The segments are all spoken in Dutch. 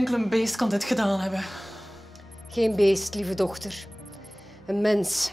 enkel een beest kan dit gedaan hebben. Geen beest, lieve dochter. Een mens.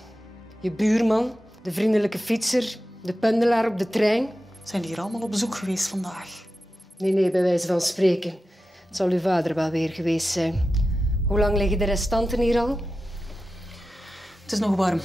Je buurman, de vriendelijke fietser, de pendelaar op de trein. Zijn die hier allemaal op bezoek geweest vandaag? Nee, nee, bij wijze van spreken. Het zal uw vader wel weer geweest zijn. Hoe lang liggen de restanten hier al? Het is nog warm.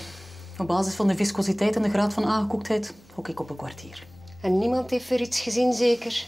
Op basis van de viscositeit en de graad van aangekooktheid hok ik op een kwartier. En niemand heeft er iets gezien, zeker?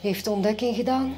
Heeft ontdekking gedaan?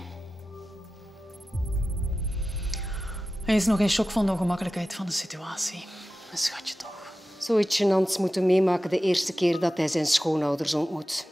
Hij is nog in shock van de ongemakkelijkheid van de situatie. Een schatje toch. Zoiets gênants moeten meemaken de eerste keer dat hij zijn schoonouders ontmoet.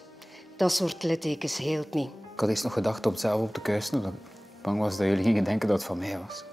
Dat soort littekens heelt niet. Ik had eerst nog gedacht om het zelf op te kuisen, omdat ik bang was dat jullie gingen denken dat het van mij was.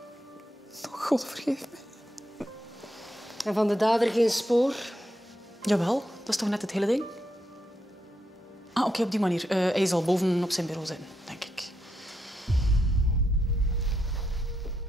Oh, God, vergeef me. En van de dader geen spoor? Jawel, dat is toch net het hele ding? Ah, oké, op die manier. Eh, hij zal boven op zijn bureau zijn,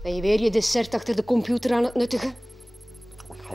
Ben je weer je dessert achter de computer aan het nuttigen?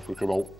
Ik heb wel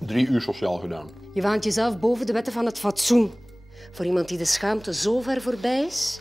drie uur sociaal gedaan. Je waant jezelf boven de wetten van het fatsoen. Voor iemand die de schaamte zo ver voorbij is,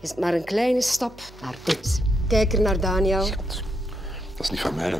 is het maar een kleine stap naar dit. Kijk er naar Daniel. Dat is niet van mij. hè.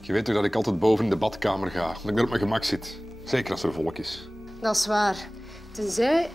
Je weet toch dat ik altijd boven in de badkamer ga, dat ik daar op mijn gemak zit. Zeker als er volk is. Dat is waar. Tenzij,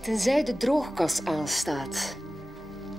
tenzij de droogkas aanstaat.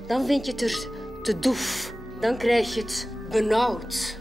Dan vind je het er te doef. Dan krijg je het benauwd.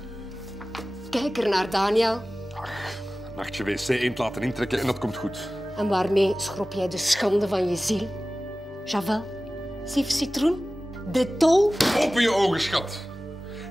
Kijk er naar Daniel. Een nachtje wc-eend laten intrekken en dat komt goed. En waarmee schrop jij de schande van je ziel? Javel, Sief Citroen, de tol. Open je ogen, schat.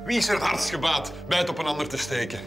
Wie is er het hardst gebaat bij het op een ander te steken?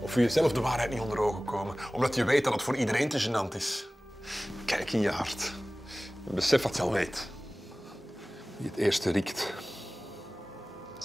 Of wil je zelf de waarheid niet onder ogen komen, omdat je weet dat het voor iedereen te gênant is? Kijk in je hart. En besef wat je al weet. Wie het eerste riekt.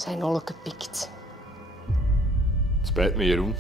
Zijn olke piekt. Het spijt me, Jeroen.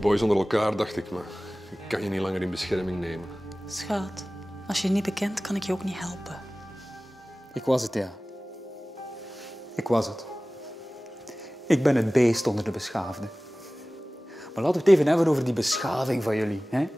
Boys onder elkaar, dacht ik, maar ik kan je niet langer in bescherming nemen. Schat, als je je niet bekent, kan ik je ook niet helpen. Ik was het, ja. Ik was het. Ik ben het beest onder de beschaafden. Maar laten we het even hebben over die beschaving van jullie. Hè?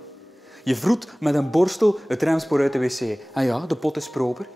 Je vroet met een borstel het remspoor uit de wc. Ah ja, de pot is proper.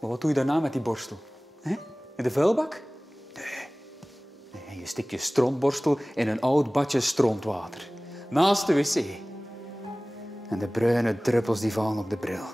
Maar wat doe je daarna met die borstel? Hè? In de vuilbak? Je stikt je strontborstel in een oud badje strontwater. Naast de wc. En de bruine druppels die vallen op de bril.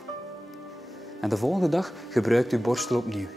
En de volgende dag gebruikt u borstel opnieuw.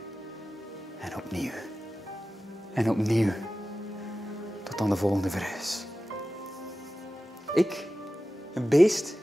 En opnieuw. En opnieuw. Tot aan de volgende verhuis. Ik, een beest?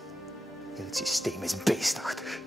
Het systeem is beestachtig.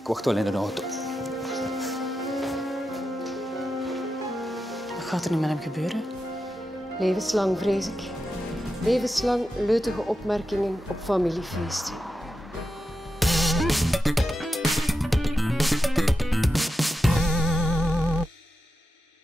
Ik wacht wel in een auto. Gaat er nu met hem gebeuren? Levenslang, vrees ik. Levenslang leutige opmerkingen op familiefeesten.